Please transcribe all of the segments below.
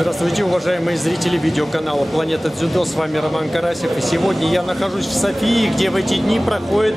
Здравствуйте, уважаемые зрители видеоканала Планета Дзюдо. С вами Роман Карасев. И сегодня я нахожусь в Софии, где в эти дни проходит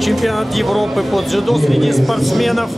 чемпионат Европы по дзюдо среди спортсменов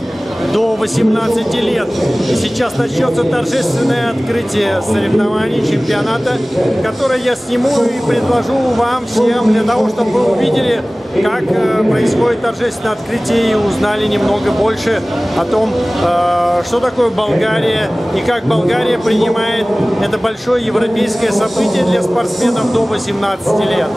до 18 лет. И сейчас начнется торжественное открытие соревнований чемпионата, которое я сниму и предложу вам всем для того, чтобы вы увидели, как э, происходит торжественное открытие и узнали немного больше о том, э, что такое Болгария и как Болгария принимает это большое европейское событие для спортсменов до 18 лет.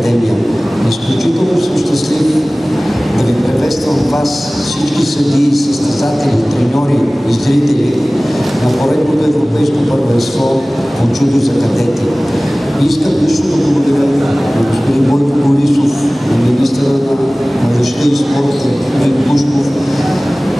Академия, изключително съм щастлив да ви приветствам вас, всички съдии, състезатели, треньори и зрители на поредното европейско първенство по джудо за кадети. Искам лично да благодаря на господин Бойко Борисов, на министъра на младежта и спорта Вик Пушков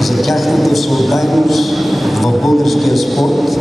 за тяхната всеотдайност в българския спорт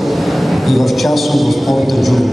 и в частност в спорта джудо.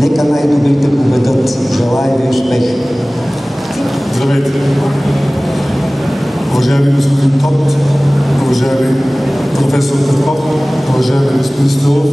Нека най-добрите победат. Желая ви успех! Здравейте! Уважаеми господин Тот, уважаеми професор Петков, уважаеми господин Стилов,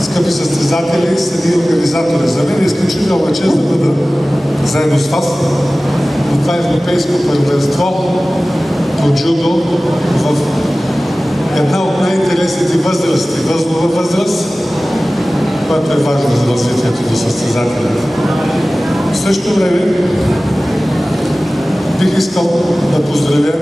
скъпи състезатели, съди и организатори. За мен е изключителна чест да бъда заедно с вас на това европейско първенство по джудо в една от най-интересните възрасти, възлова възраст, която е важна за развитието на състезателя. В същото време бих искал да поздравя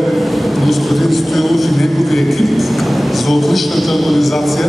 господин Стоилов и неговия екип за отличната организация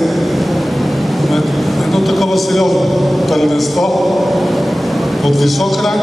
на едно такова сериозно първенство от висок ранг,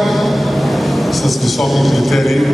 с високи критерии,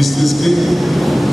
истински,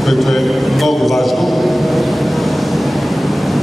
което е много важно.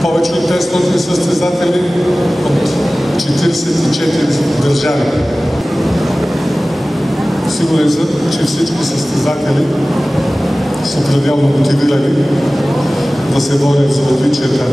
Повече от 500 състезатели от 44 държави. Сигурен съм, че всички състезатели са пределно мотивирани да се борят за отличията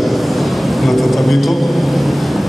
на татамито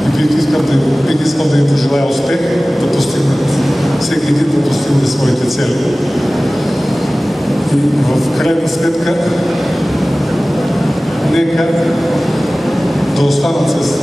и бих искал да, им пожелая успех да постигнат, всеки един да постигне своите цели. И в крайна сметка нека да останат с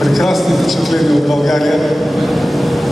прекрасни впечатления от България,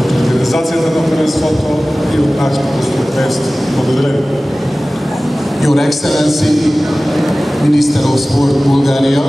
от организацията на първенството и от нашето гостоприемство. Благодаря ви. Your Excellency, Minister of Sport Bulgaria,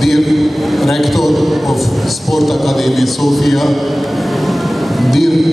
dear Rector of Sport Academy Sofia, dear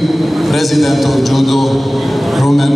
President of Judo Roman,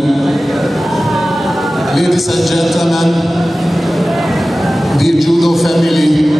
ladies and gentlemen, dear Judo family,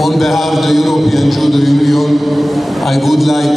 on behalf of the European Judo Union, I would like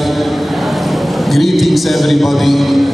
greetings everybody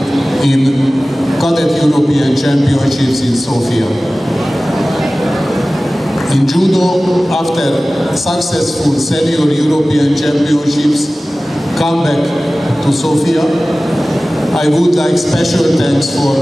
in Cadet European Championships in Sofia. In judo, after successful senior European Championships, come back to Sofia. I would like special thanks for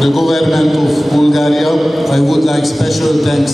the government of Bulgaria. I would like special thanks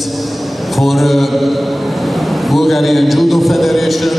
for uh, Bulgarian Judo Federation.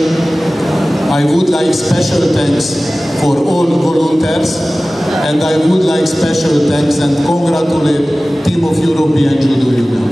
I would like special thanks for all volunteers and I would like special thanks and congratulate team of European Judo Union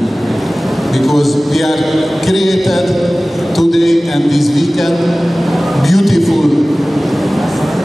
because we are created today and this weekend beautiful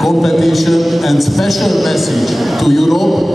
competition and special message to Europe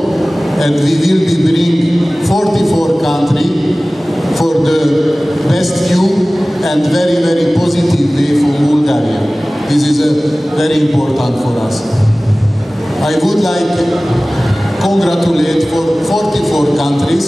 and we will be bringing 44 countries for the best view and very, very positive way for Bulgaria. This is a very important for us. I would like congratulate for 44 countries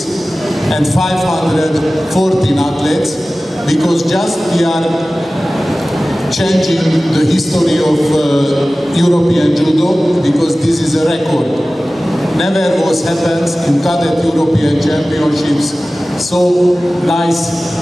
and 514 athletes because just we are changing the history of uh, European judo because this is a record. Never was happened in cadet European championships so nice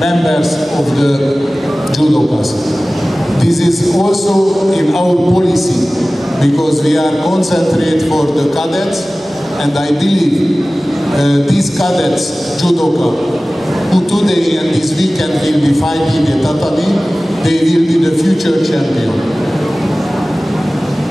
members of the judokas. This is also in our policy because we are concentrate for the cadets and I believe uh, these cadets, judoka, who today and this weekend will be fighting at tatami, they will be the future champion.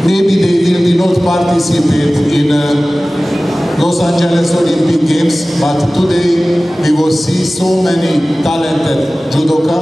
Maybe they will be not participate in uh, Los Angeles Olympic Games, but today we will see so many talented judoka,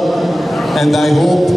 and I hope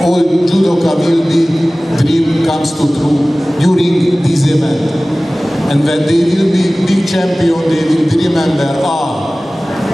all judoka will be dream comes to true during this event. And when they will be big champion, they will remember, ah,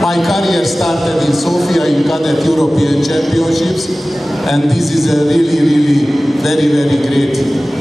my career started in Sofia in cadet European Championships, and this is a really, really very, very great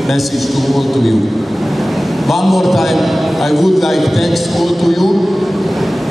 message to all to you. One more time, I would like thanks all to you,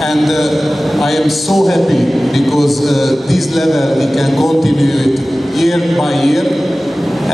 and uh, I am so happy because uh, this level we can continue it year by year,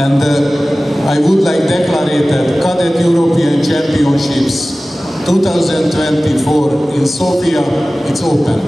and uh, I would like to declare that Cadet European Championships 2024 in Sofia, it's open.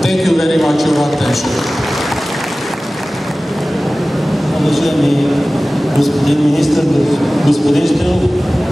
Thank you very much for your attention. Уважаеми господин министр, господин Штилов,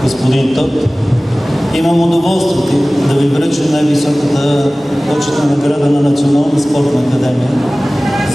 господин Топ, имам удоволствието да ви връча най-високата почетна награда на Национална спортна академия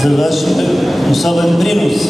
за вашия особен принос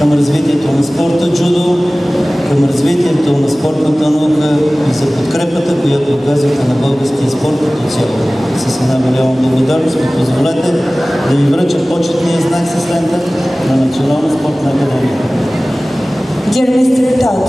към развитието на спорта джудо, развитието на спортната наука и за подкрепата, която оказвате на българския спорт като цяло. С една голяма благодарност ми позволете да ви връча почетния знак с лента на Национална спортна академия. Dear Mr. Toth,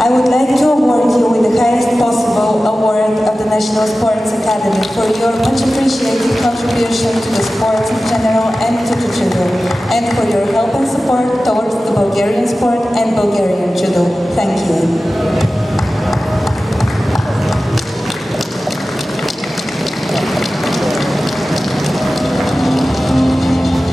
I would like to award you with the highest possible award of the National Sports Academy for your much appreciated contribution to the sports in general and to the judo, and for your help and support towards the Bulgarian sport and Bulgarian judo. Thank you.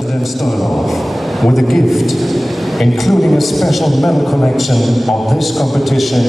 President Stoyanov with a gift, including a special medal collection of this competition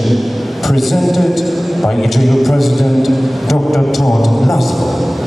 presented by EJU President Dr. Toth Laszlo.